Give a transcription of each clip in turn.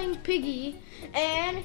Piggy, and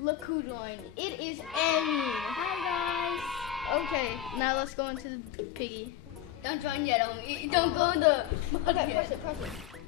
look who joined. It is Amy. Hi Okay, now let's go into the Piggy. Don't join yet, Omi. Don't go in the Okay, press it, press it.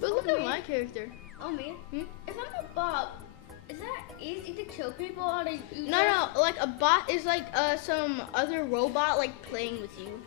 But look at my character. Omi, Hmm? if I'm a bot, is that easy to kill people or to No, no, like a bot is like uh, some other robot like playing with you.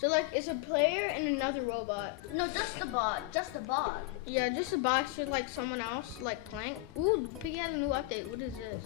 So like it's a player and another robot. No, just the bot. Just the bot. Yeah, just a bot should like someone else like playing. Ooh, Piggy has a new update. What is this?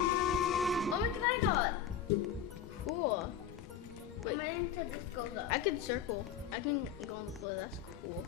Oh my god, I got. Cool. Wait. My internet just goes up. I can circle. I can go on the floor. That's cool.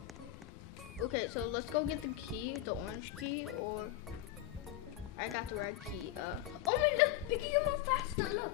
Okay, so let's go get the key, the orange key, or I got the red key. Uh, Oh my look, Piggy, you move faster. Look.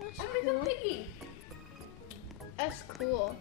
that's Oh my cool. god, Piggy. That's cool.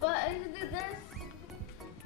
But this.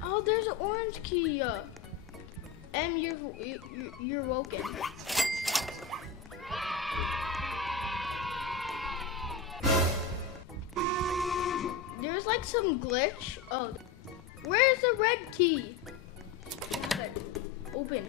Oh, there's an orange key. M, you're you, you- you're woken. There's like some glitch. Oh, where's the red key? Open.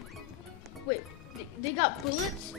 Wait, they got bullets?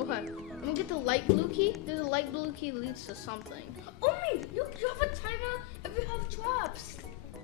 Okay, I'm gonna get the light blue key. There's a light blue key leads to something. Omi, you, you have a timer if you have traps.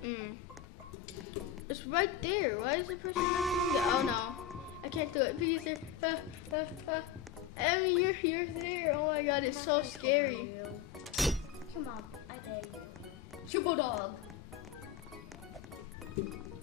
Mm. It's right there. Why is the person not doing it? Oh no, I can't do it. Please, there. Uh, uh, uh. Emmy, you're you're there. Oh my god, it's so scary. Come on, I dare you. Triple dog.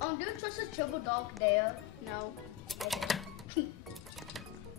Um, do you trust a triple dog there? No.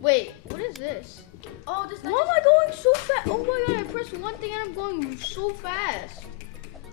Wait, what is this? Oh, this Why am I going so fast? Oh my god, I pressed one thing and I'm going so fast.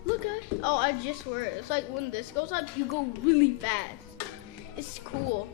Look at Oh, I just swear. It's like when this goes up, you go really fast. It's cool.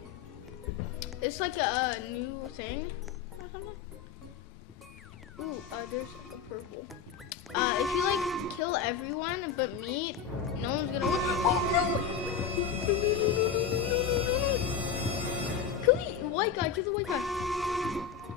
It's like a, uh new thing or something. Ooh, uh, there's a purple. Uh, if you like kill everyone but me, no one's gonna. Kill white guy. Kill the white guy.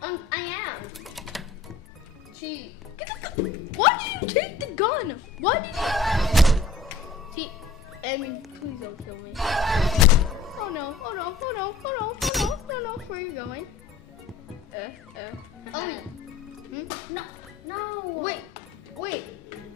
Um, I am. Get gun. Why did you take the gun? Why did you? See, I mean, please don't kill me. Oh no! Oh no! Oh no! Oh no! Oh no! No no! Where are you going? Uh, uh. Omi. Hmm? No. No. Wait, wait.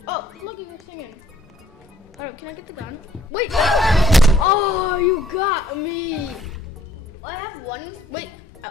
Oh, look, you're singing. Oh, can I get the gun? Wait. Oh, you got me. One. Wait. Uh,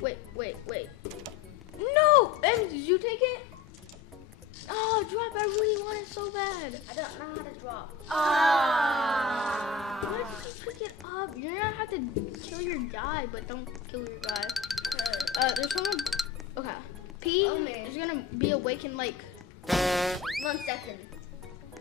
wait. Wait. Wait. No. And did you take it? Oh, drop! I really want it so bad. I don't know how to drop. Ah. Why did you pick it up? You're gonna have to kill your guy, but don't kill your guy. Uh, there's someone. Okay. P Oh, is gonna be awake in like. One second.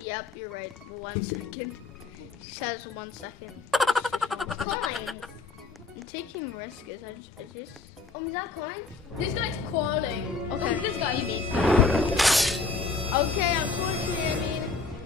Yep, you're right. One second. She says one second. Coins. I'm taking risks. I just, I just. Um, is that coins? This guy's crawling. Okay. Oh, this guy, you mean? Okay, I'm torturing. I mean.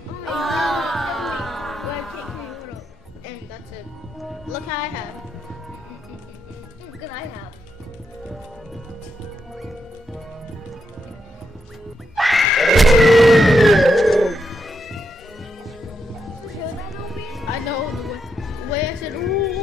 Oh my Ah. god. Wait, I can't you. Hold up. And that's it. Look how I have. Look what I have. Hear that, Omi? I know the way, the way I said ooh.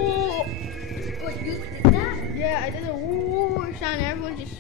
You did that? Yeah, I did a ooh sound. and Everyone just.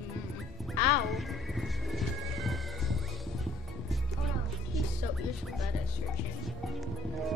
Mm, ow. Oh. He's so you're so bad at searching.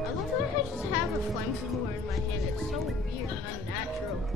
I love that I just have a flamethrower in my hand. It's so weird and unnatural.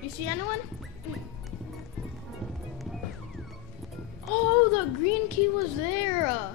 You see anyone? Oh, the green key was there.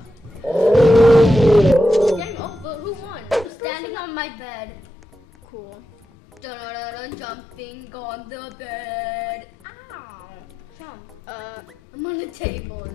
Jumping on the bed. Ow. Jump. Uh, I'm on the table.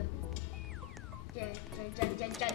Jen, Jen, Jen, Jen.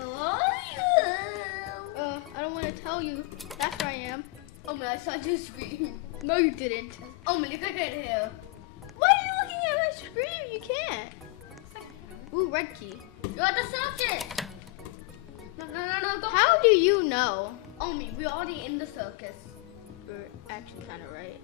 Oh, yeah. uh, I don't want to tell you. That's where I am. Oh my, I saw you scream. No, you didn't. Oh my, look at here. Why are you looking at my screen? You can't. Ooh, red key. You're at the circus. No, no, no, no, go. How do you know? Omi, we're already in the circus. You're actually kind of right.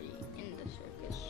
You in the circus?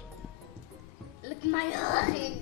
Look my eyes.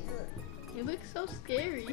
You look so scary.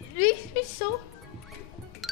It makes me so.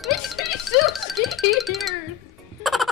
makes me so scared.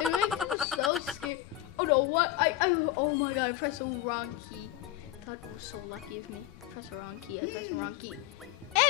It makes me so scared. Oh no, what? I, I oh my god, I pressed the wrong key. Thought it was so lucky of me. Press the wrong key. I pressed the wrong key.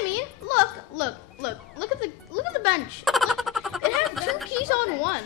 Emmy, look, look, look, look at the look at the bench. Look, it has two keys on one.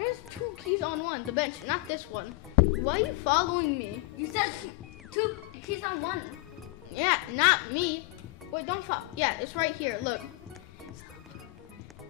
Has two keys on one. The bench, not this one. Why are you following me? You said two keys on one. Yeah, not me. Wait, don't fall. Yeah, it's right here. Look.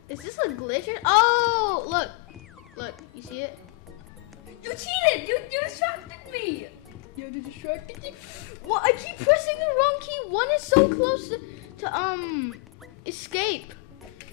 Is this a glitch? Oh, look. Look, you see it? You cheated. You you distracted me. You're distracted. Well, I keep pressing the wrong key. One is so close to, to um escape.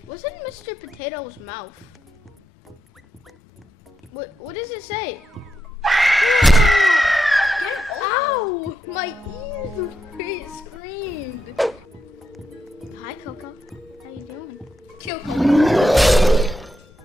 Was in Mr. Potato's mouth? What what does it say? Ow! My ears it screamed. Hi Coco. How you doing? Kill Cody.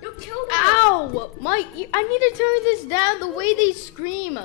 You killed him. Ow! My ear I need to turn this down the way they scream.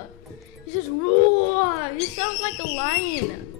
He says roar. He sounds like a lion.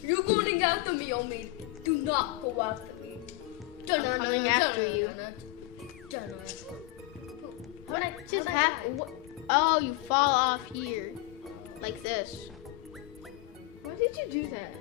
You're going after me, Omi. Do not go after me. I'm coming after you. What I Just happened. Oh, you fall off here, like this. Why did you do that?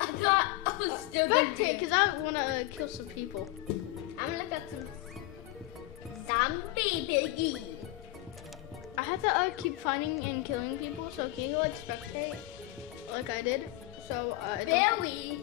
I thought I was still gonna Spectate, cause I want to uh, kill some people. I'm gonna look at some zombie piggy. I have to uh, keep finding and killing people. So can you like spectate, like I did? So uh, I don't- Barry.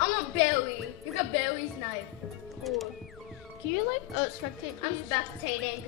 I want Barry. You got Barry's knife. Cool. Can you like uh, spectate, I'm spectating.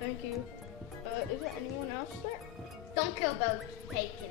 Thank you. Uh, is there anyone else there? Don't kill those bacon.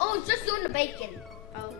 Oh, just doing the bacon. Oh.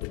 I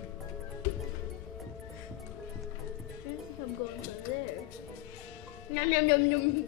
think I'm going for there. Yum yum yum yum.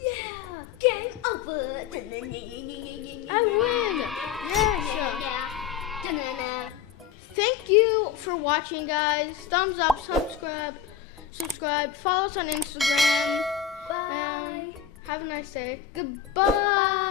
yeah, game over. I win! Thank you for watching, guys. Thumbs up, subscribe, subscribe. Follow us on Instagram. Bye. Um, have a nice day. Goodbye.